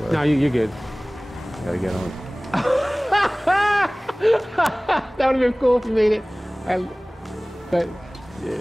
But No, you, you're good. gotta get on. that would have been cool if you made it. I, but yeah.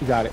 You got it.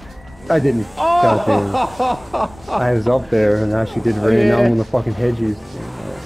I didn't. Oh! I was up there and actually did rain. Now yeah. I'm on the fucking hedges.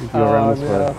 You go Oh, around this oh, no. way.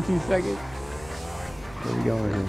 22 seconds. Where are we going here?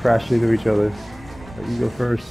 Crash into each other. You go first.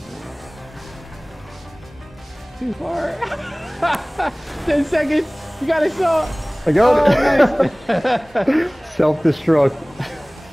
Too far. 10 seconds. You got it, Shaw. I got it. Oh, Self-destruct.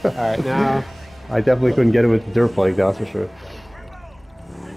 All right, now I definitely couldn't get it with the dirt bike, that's for sure.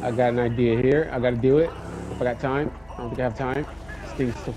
I got an idea here. I got to do it. If I got time. I don't think I have time. This thing's so fucking